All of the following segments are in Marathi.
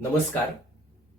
नमस्कार.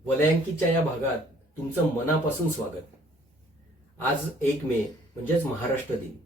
वलयांकीच्या या भागात तुमचं मनापासून स्वागत. आज एक मे म्हणजेच महाराष्ट्र दिन.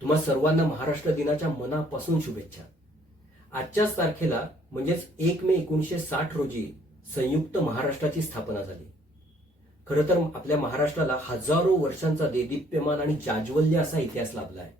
तुम्हा सर्वांना महाराष्ट्र दिनाच्या मनापासून शुभेच्छा. आजच्याच तारखेला म्हणजेच एक मे एकोणीसशे साठ रोजी संयुक्त महाराष्ट्राची स्थापना झाली. खरं तर आपल्या महाराष्ट्राला हजारो वर्षांचा देदीप्यमान आणि जाज्वल्य असा इतिहास लाभला आहे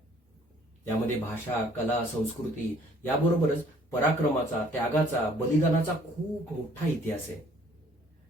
यामध्ये भाषा कला संस्कृती याबरोबरच पराक्रमाचा त्यागाचा बलिदानाचा खूप मोठा इतिहास आहे.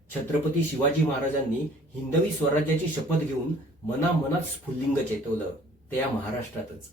छत्रपती शिवाजी महाराजांनी हिंदवी स्वराज्याची शपथ घेऊन मनामनात स्फुल्लिंग चेतवलं ते या महाराष्ट्रातच.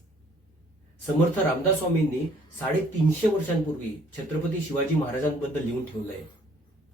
समर्थ रामदास स्वामींनी साडेतीनशे वर्षांपूर्वी छत्रपती शिवाजी महाराजांबद्दल लिहून ठेवलंय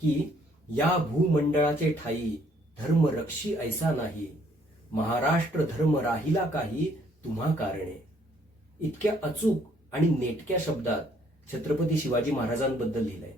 की या भूमंडळाचे ठाई धर्म रक्षी ऐसा नाही. महाराष्ट्र धर्म राहिला काही तुम्हा कारणे. इतक्या अचूक आणि नेटक्या शब्दात छत्रपती शिवाजी महाराजांबद्दल लिहिलंय.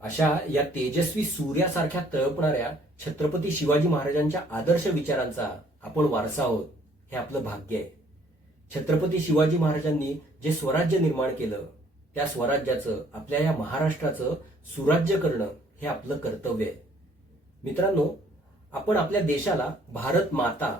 अशा या तेजस्वी सूर्यासारख्या तळपणाऱ्या छत्रपती शिवाजी महाराजांच्या आदर्श विचारांचा आपण वारसा आहोत हे आपलं भाग्य आहे. छत्रपती शिवाजी महाराजांनी जे स्वराज्य निर्माण केलं त्या स्वराज्याचं आपल्या या महाराष्ट्राचं सुराज्य करणं हे आपलं कर्तव्य आहे. मित्रांनो आपण आपल्या देशाला भारत माता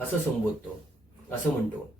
असं संबोधतो असं म्हणतो.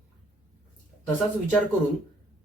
तसाच विचार करून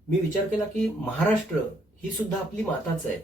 मी विचार केला की महाराष्ट्र ही सुद्धा आपली माताच आहे.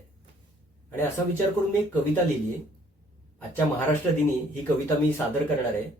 आणि असा विचार करून मी एक कविता लिहिली आहे आजच्या महाराष्ट्र दिनी ही कविता मी सादर करणार आहे.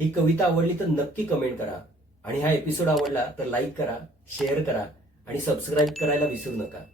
ही कविता आवडली तर नक्की कमेंट करा. आणि हा एपिसोड आवडला तर लाईक करा शेअर करा आणि सबस्क्राईब करायला विसरू नका.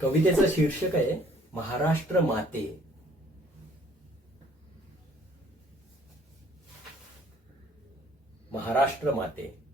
कवितेचं शीर्षक आहे महाराष्ट्र माते. महाराष्ट्र माते.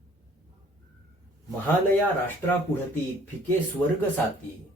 महानया राष्ट्रापुढती फिके स्वर्ग साती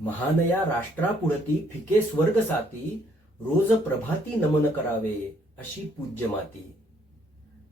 महानया राष्ट्रापुढती फिके स्वर्ग साती रोज प्रभाती नमन करावे अशी पूज्य माती.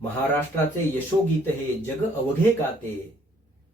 महाराष्ट्राचे यशोगीत हे जग अवघे गाते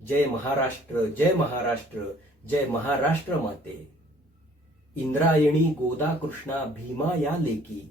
जय महाराष्ट्र जय महाराष्ट्र जय महाराष्ट्र माते. इंद्रायणी गोदा कृष्णा भीमा या लेकी.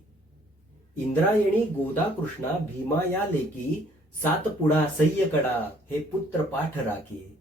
इंद्रायणी गोदा कृष्णा भीमा या लेकी सातपुडा सह्यकडा हे पुत्र पाठ राखी.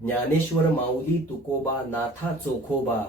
ज्ञानेश्वर माऊली तुकोबा नाथा चोखोबा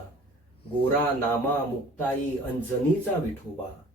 गोरा नामा मुक्ताई अंजनीचा विठोबा.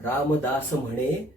रामदास म्हणे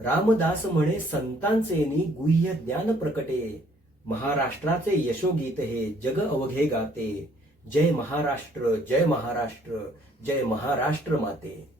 रामदास म्हणे संतांचेनी गुह्य ज्ञान प्रकटे. महाराष्ट्राचे यशोगीत हे जग अवघे गाते. जय महाराष्ट्र जय महाराष्ट्र जय महाराष्ट्र माते.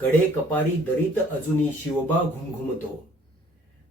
कडे कपारी दरीत अजुनी शिवबा घुमघुमतो.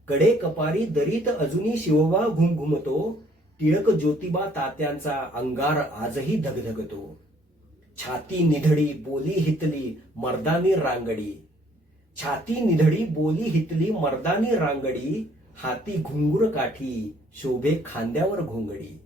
कडे कपारी दरीत अजूनही शिवबा घुमघुमतो टिळक ज्योतिबा तात्यांचा अंगार आजही धगधगतो. छाती निधडी बोली हितली मर्दानी रांगडी. छाती निधडी बोली हितली मर्दानी रांगडी हाती घुंगुर काठी शोभे खांद्यावर घोंगडी.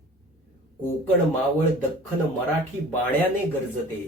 कोकण मावळ दख्खन मराठी बाण्याने गरजते.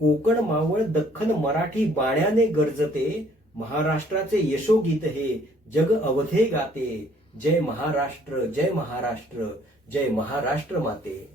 कोकण मावळ दख्खन मराठी बाण्याने गरजते महाराष्ट्राचे यशोगीत हे जग अवघे गाते. जय महाराष्ट्र जय महाराष्ट्र जय महाराष्ट्र माते.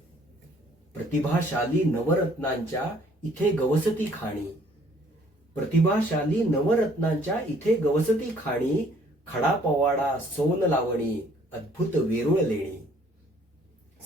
प्रतिभाशाली नवरत्नांच्या इथे गवसती खाणी. प्रतिभाशाली नवरत्नांच्या इथे गवसती खाणी. खडा पवाडा सोन लावणी अद्भुत वेरुळ लेणी.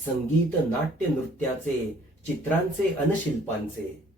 संगीत नाट्य नृत्याचे चित्रांचे अनशिल्पांचे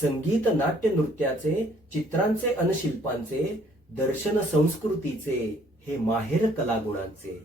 संगीत नाट्य नृत्याचे चित्रांचे अनशिल्पांचे दर्शन संस्कृतीचे हे माहेर कलागुणांचे.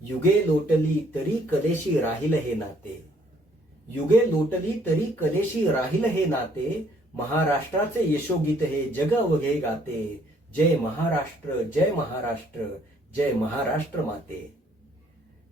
युगे लोटली तरी कलेशी राहील हे नाते. युगे लोटली तरी कलेशी राहील हे नाते महाराष्ट्राचे यशोगीत हे जग अवघे गाते. जय महाराष्ट्र जय महाराष्ट्र जय महाराष्ट्र माते.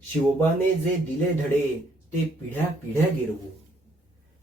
शिवबाने जे दिले धडे ते पिढ्या पिढ्या गिरवू.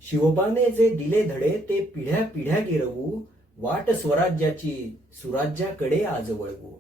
शिवबाने जे दिले धडे ते पिढ्या पिढ्या गिरवू वाट स्वराज्याची सुराज्याकडे आज वळवू.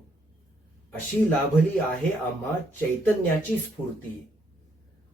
अशी लाभली आहे आम्हा चैतन्याची स्फूर्ती.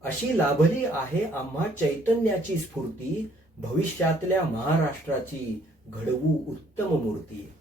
अशी लाभली आहे आम्हा चैतन्याची स्फूर्ती भविष्यातल्या महाराष्ट्राची घडवू उत्तम मूर्ती.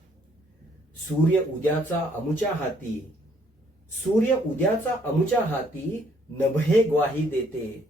सूर्य उद्याचा अमुच्या हाती सूर्य उद्याचा अमुच्या हाती नभे ग्वाही देते.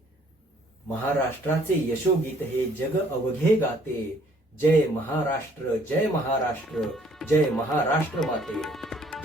महाराष्ट्राचे यशोगीत हे जग अवघे गाते. जय महाराष्ट्र जय महाराष्ट्र जय महाराष्ट्र माते.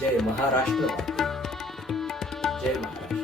जय महाराष्ट्र माते. जय महाराष्ट्र.